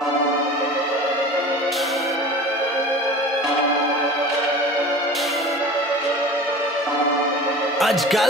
अजकल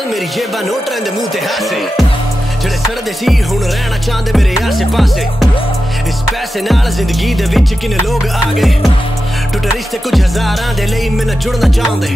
मेरी जेबा नोट रेंदे मुँह ते हासे जड़े सड़दे सी, हुन रहना चांदे मेरे यार से पासे। इस पैसे नाल ज़िंदगी दे विच किने लोग आ गए। टुट रिश्ते कुछ हजारां दे लई मैं न जुड़ना चांदे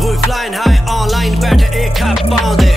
वो फ्लाइंग हाई ऑनलाइन बैठे एक कप पाउंदे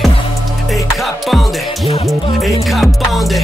एक कप पाउंदे एक कप पाउंदे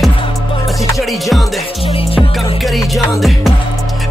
असी चढ़ी जांदे। ਕੰਮ ਕਰੀ ਜਾਂਦੇ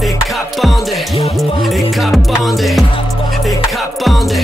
ਇੱਕ ਖੱਪ ਪਾਉਂਦੇ ਇੱਕ ਖੱਪ ਪਾਉਂਦੇ ਇੱਕ ਖੱਪ ਪਾਉਂਦੇ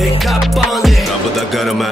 ਇੱਕ ਖੱਪ ਪਾਉਂਦੇ ਰੱਬ ਦਾ ਕਰਮ ਹੈ,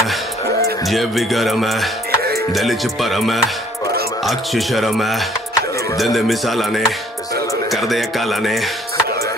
ਜੇ ਵੀ ਗਰਮ ਹੈ, ਦਿਲ ਚ ਭਰਮ ਹੈ ਅੱਖ ਚ ਸ਼ਰਮ ਹੈ। ਦਿਲ ਦੇ ਮਿਸਾਲਾਂ ਨੇ, ਕਰਦੇ ਆ ਨੇ,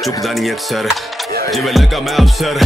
ਚੁੱਕਦਾ ਨਹੀਂ ਅਕਸਰ। ਜਿਵੇਂ ਲੱਗਾ ਮੈਂ ਅਫਸਰ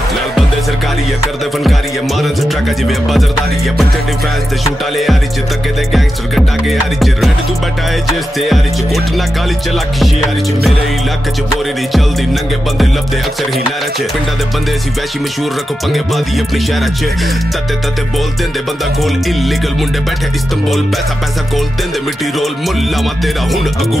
ਨਾਲ ਬੰਦੇ ਸਰਕਾਰੀ ਹੈ ਕਰਦੇ ਫਨਕਾਰੀ ਹੈ ਮਾਰਨ ਸੇ ਜਿਵੇਂ ਅੱਬਾ ਜ਼ਰਦਾਰੀ ਹੈ ਬੱਚੇ ਡਿਫੈਂਸ ਤੇ ਸ਼ੂਟਾ ਲੈ ਆਰੀ ਚ ਤੱਕੇ ਦੇ ਗੈਂਗਸਟਰ ਗੱਡਾ ਕੇ ਆਰੀ ਚ। ਰੈਡ ਤੂੰ ਬੈਠਾ ਹੈ ਜਿਸ ਤੇ ਆਰੀ ਚ। ਕੋਟ ਨਾ ਕਾਲੀ ਚ ਲੱਖ ਸ਼ਿਆਰੀ ਚ। ਮੇਰੇ ਇਲਾਕੇ ਚ ਬੋਰੀ ਨਹੀਂ ਚਲਦੀ, ਨੰਗੇ ਬੰਦੇ ਲੱਭਦੇ ਅਕਸਰ ਹੀ ਲਹਿਰਾਂ ਚ। ਪਿੰਡਾਂ ਦੇ ਬੰਦੇ ਸੀ ਵੈਸ਼ੀ ਮਸ਼ਹੂਰ, ਰੱਖੋ ਪੰਗੇ ਬਾਦੀ ਆਪਣੀ ਸ਼ਹਿਰਾਂ ਚ। ਤੱਤੇ ਤੱਤੇ ਬੋਲ ਦਿੰਦੇ, ਬੰਦਾ ਕੋਲ ਇਲੀਗਲ ਮੁੰਡੇ ਬੈਠੇ ਇਸਤੰਬੁਲ। ਪੈਸਾ ਪੈਸਾ ਕੋਲ ਦਿੰਦੇ, ਮਿੱਟੀ ਰੋਲ। ਮੁੱਲਾ ਮਾ ਤੇਰਾ ਹੁਣ ਅਗੂ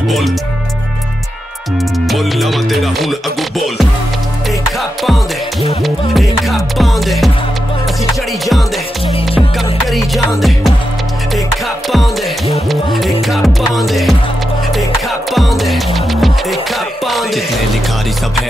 ਬੋਲ। ਮੁੱਲਾ ਮਾ ਤੇਰਾ ਹੁਣ ਅਗੂ ਬੋਲ। Ik hap on it, a hap on it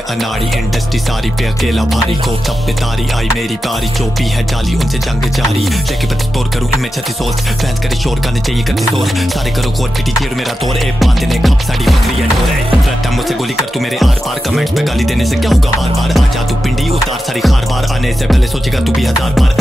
अनाड़ी इंडस्ट्री सारी पे अकेला भारी खोप सब पे तारी, आई मेरी बारी चोपी है जाली, उनसे जंग जारी। लेके बत्तीस बोर करूँ, इनमें छत्तीस सोल फैंस करे शोर, गाने चाहिए कत्तीस और सारे करो कोर, पिटी चीड़ मेरा तोर ए बांधे ने खप साड़ी बकरी है डोर है। मुझसे गोली कर, तू मेरे आर पार कमेंट पे गाली देने से क्या होगा बार बार आ जा तू पिंडी, उतार सारी खार बार आने से पहले सोचेगा तू भी हज़ार बार।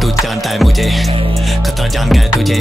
तू जानता है मुझे, खतरा जान गया तुझे।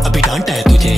अभी डांटा है तुझे।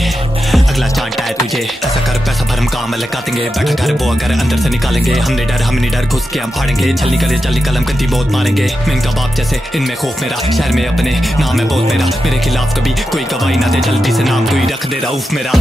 अगला चांट है तुझे। ऐसा कर पैसा भरम काम लकातेंगे बैठा घर वो अगर अंदर से निकालेंगे। हमने डर हमने डर घुस के हम फाड़ेंगे। छल करे चल कलम कंती बहुत मारेंगे। मैं इनका बाप जैसे इनमें खौफ मेरा। शहर में अपने नाम है बहुत मेरा। मेरे खिलाफ कभी कोई गवाही ना दे। जल्दी से नाम कोई रख दे रऊफ मेरा।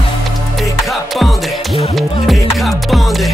देखा पांदे देखा पांदे।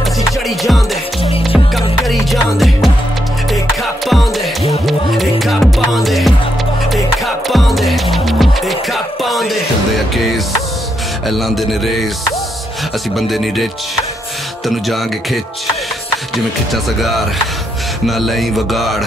असी चढ़ी जांदे काम करी जांदे। देखा पांदे देखा पांदे देखा पांदे देखा पांदे। देखा पांदे ਪਾਉਂਦੇ ਇੱਕ ਨੇ ਰੇਸ, ਅਸੀਂ ਬੰਦੇ ਨਹੀਂ ਰਿਚ, ਤੈਨੂੰ ਜਾਾਂਗੇ ਖਿੱਚ, ਜਿਵੇਂ ਖਿੱਚਾਂ ਸਗਾਰ, ਨਾ ਲਈ ਵਗਾੜ।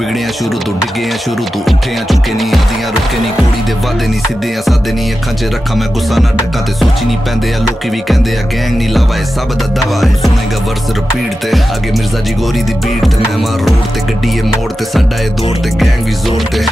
ਵਿਗੜਿਆ ਸ਼ੁਰੂ ਤੋਂ ਡਿੱਗਿਆ ਸ਼ੁਰੂ ਤੋਂ ਉੱਠਿਆ, ਚੁੱਕੇ ਨਹੀਂ ਆਦੀਆਂ ਰੁਕੇ ਨਹੀਂ, ਕੋੜੀ ਦੇ ਵਾਦੇ ਨਹੀਂ ਸਿੱਧੇ ਆ ਸਾਦੇ ਨਹੀਂ ਅੱਖਾਂ 'ਚ ਰੱਖਾਂ, ਮੈਂ ਗੁੱਸਾ ਨਾ ਡੱਕਾ ਤੇ ਸੋਚੀ ਨਹੀਂ ਪੈਂਦੇ ਆ, ਲੋਕੀ ਵੀ ਕਹਿੰਦੇ ਆ, ਗੈਂਗ ਨਹੀਂ ਲਾਵਾ ਇਹ ਸਭ ਦਾ ਦਵਾ ਹੈ। ਸੁਣੇਗਾ ਵਰਸ ਰਿਪੀਟ ਤੇ ਅੱਗੇ ਮਿਰਜ਼ਾ ਜੀ ਗੋਰੀ ਦੀ ਬੀਟ ਤੇ, ਮੈਂ ਮਾਰ ਰੋਡ ਤੇ, ਗੱਡੀ ਇਹ ਮੋੜ ਤੇ, ਸਾਡਾ ਇਹ ਦੌਰ ਤੇ, ਗੈਂਗ ਵੀ ਜ਼ੋਰ ਤੇ।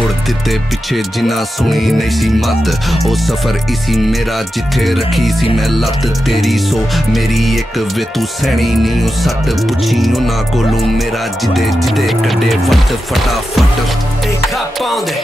छोड़ देते पीछे जिना सुनी नहीं सी मत ओ सफर इसी मेरा जिथे रखी सी मैं लत तेरी सो मेरी एक वे तू सैनी नहीं सट पुछी उना कोलू मेरा जिदे जिदे कड्डे फट फटाफट देखा पाਉਂਦੇ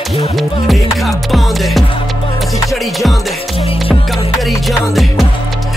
ਦੇਖਾ ਪਾਉਂਦੇ ਅਸੀਂ ਚੜੀ ਜਾਂਦੇ ਕੰਮ ਕਰੀ ਜਾਂਦੇ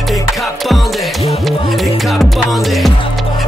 ਇਹ ਖਾ ਪਾਉਂਦੇ ਇਹ ਖਾ ਪਾਉਂਦੇ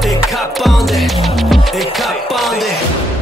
ਇਹ ਖਾ ਪਾਉਂਦੇ ਇਹ ਖਾ ਪਾਉਂਦੇ